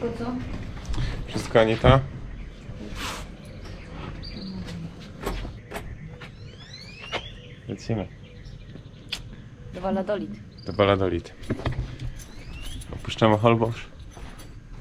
Wszystko co? Wszystko Anita? Lecimy Do Valladolid. do Valladolid. Opuszczamy Holbox.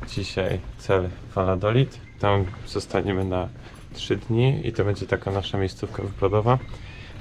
Dzisiaj cel Valladolid. Tam zostaniemy na 3 dni i to będzie taka nasza miejscówka wypadowa.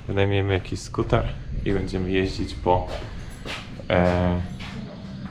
Wynajmiemy jakiś skuter i będziemy jeździć po e,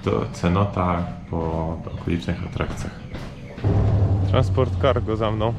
do cenotach, po do okolicznych atrakcjach. Transport cargo za mną.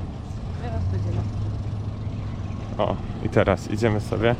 Teraz będziemy. O, i teraz idziemy sobie.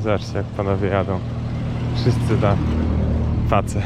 Zobaczcie, jak panowie jadą. Wszyscy na pace.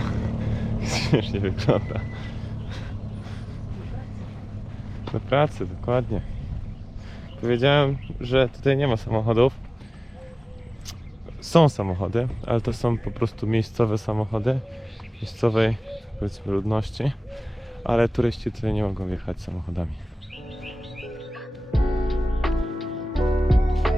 Śmiesznie wygląda. Do pracy, dokładnie. Powiedziałem, że tutaj nie ma samochodów. Są samochody, ale to są po prostu miejscowe samochody miejscowej, ludności. Ale turyści tutaj nie mogą wjechać samochodami.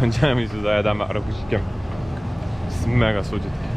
Będziemy iść tutaj Adama roguzikiem. Jest mega słodziutki.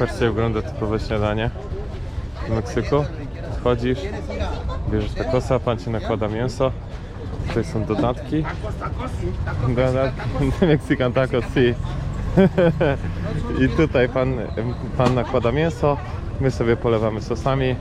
Jak wygląda typowe śniadanie w Meksyku. Wchodzisz, bierzesz takosa, pan ci nakłada mięso. Tutaj są dodatki. Dodatki. Mexican tacos, si. I tutaj pan, pan nakłada mięso, my sobie polewamy sosami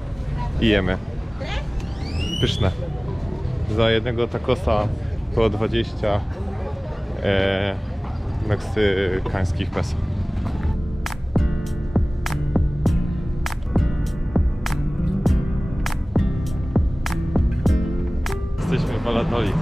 i jemy. Pyszne. Za jednego takosa po 20 e, meksykańskich peso. Jesteśmy w Valladolid.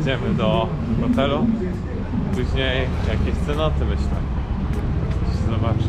Idziemy do hotelu. Później jakieś cenoty myślę. Coś zobaczy.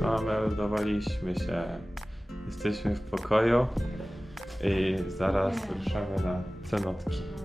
Zameldowaliśmy się. Jesteśmy w pokoju i zaraz ruszamy na cenotki.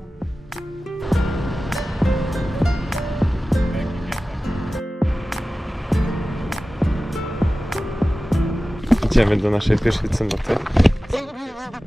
Idziemy do naszej pierwszej cenoty.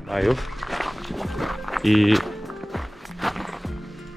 Majów. I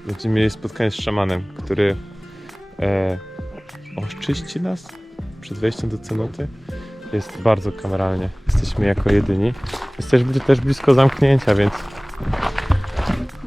będziemy mieli spotkanie z szamanem, który e, oczyści nas przed wejściem do cenoty. Jest bardzo kameralnie. Jesteśmy jako jedyni. Jesteśmy też blisko zamknięcia, więc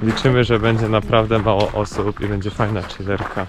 liczymy, że będzie naprawdę mało osób i będzie fajna chillerka.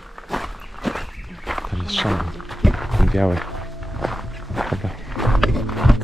Tam jest szaman. Ten biały.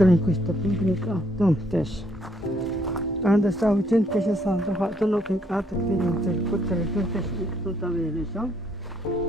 그런 것이다 그러니까 좀 됐어 anda stau ucind că și s-a întâmplat în loc în care tine te putere tu te știi că tot avei leșa.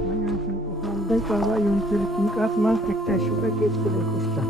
Mai am și o handai ca la un circ în cas mai că te și pe chestiile cu sta.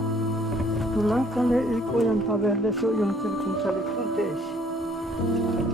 Tu la care îi coiam pa verde și un circ în care cum te ești.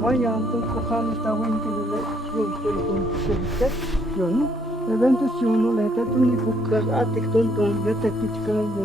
Mai am tot cu hanul stau în pilule și eu știu cum se vite. Eu nu. Eventul și unul le te tu ni cu că atic tot un vete pici că nu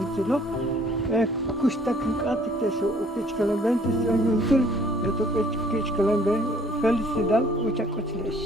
kati teso upichkalan ben teso yuntul yato pichkalan ben felicidad ucha kochles.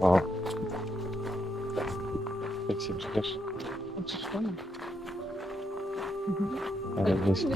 O. Jak się czujesz? Ale wiesz,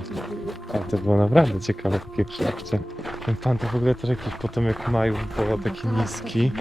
ale to było naprawdę ciekawe, takie przejście. Ten pan to w ogóle też jakiś potomek Majów, było taki niski.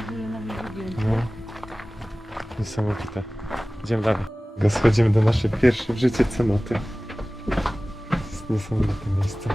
No. Niesamowite. Idziemy dalej. Schodzimy do naszej pierwszej w życiu cenoty. Jest niesamowite miejsce.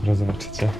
Zaraz zobaczycie.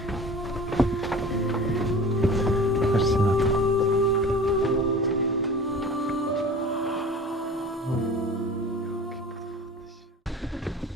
Patrzcie na to.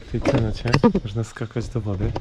W tej cenocie można skakać do wody.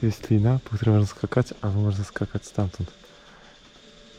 Tu jest lina, po której można skakać, albo można skakać stamtąd.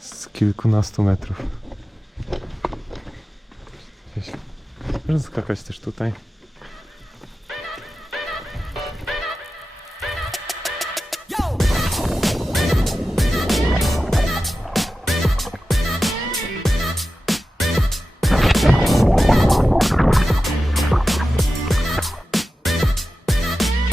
Z kilkunastu metrów. Wiesz, Można skakać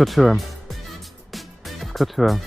Wskoczyłem. Wskoczyłem.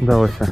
Udało się.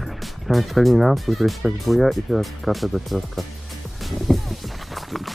Tam jest pelina, po której się tak buja i się tak do środka.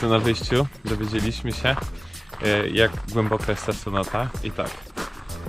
Tu na wyjściu dowiedzieliśmy się, e, jak głęboka jest ta sonata. I tak,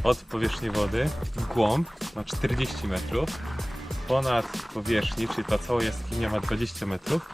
od powierzchni wody w głąb ma 40 metrów, ponad powierzchni, czyli ta cała jaskinia ma 20 metrów,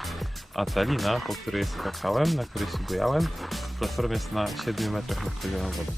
a ta lina, po której skakałem, na której się bujałem, platforma jest na 7 metrach nad poziomem wody.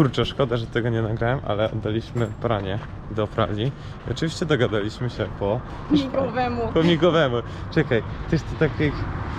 Kurczę, szkoda, że tego nie nagrałem, ale oddaliśmy pranie do pralni. I oczywiście dogadaliśmy się po Migowemu. po migowemu. Czekaj, też to takich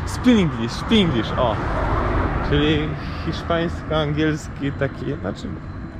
Spinglish, Spinglish, o. Czyli hiszpańsko-angielski taki, znaczy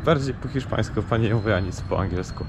bardziej po hiszpańsku, pani nie mówiła nic po angielsku.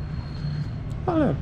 Ale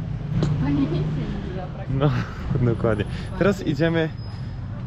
Pani nic nie mówiła no, dokładnie. Teraz idziemy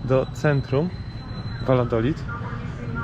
do centrum Valladolid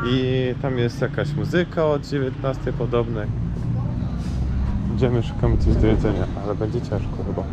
i tam jest jakaś muzyka od 19 podobnej. Idziemy, szukamy coś do jedzenia, ale będzie ciężko chyba.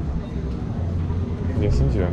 Nie sądziłem.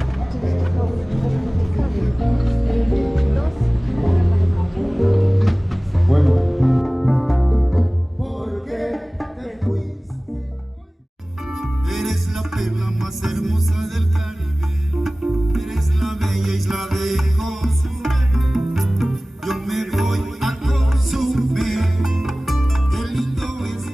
Eres la perla más hermosa del Caribe.